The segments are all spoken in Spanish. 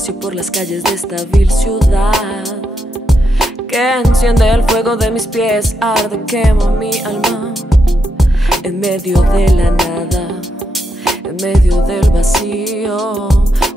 despacio por las calles de esta vil ciudad. Que enciende el fuego de mis pies, arde, quema mi alma. En medio de la nada, en medio del vacío,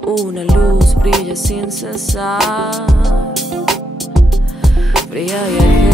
una luz brilla sin cesar. Fría y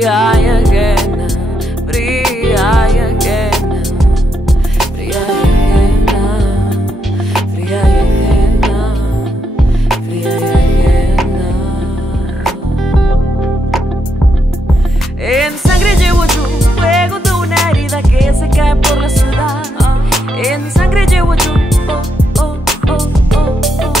sangre llevo yo, oh, oh, oh, oh, oh.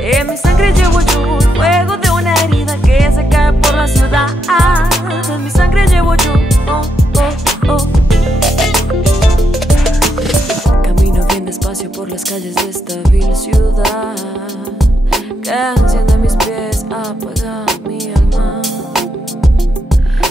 En mi sangre llevo yo fuego de una herida que se cae por la ciudad. En mi sangre llevo yo, oh, oh, oh. Camino bien despacio por las calles de esta vil ciudad. Que enciende mis pies, apaga mi alma.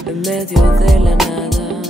En medio de la nada,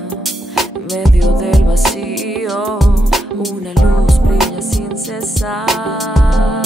en medio del vacío, una luz brilla sin cesar.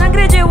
sangue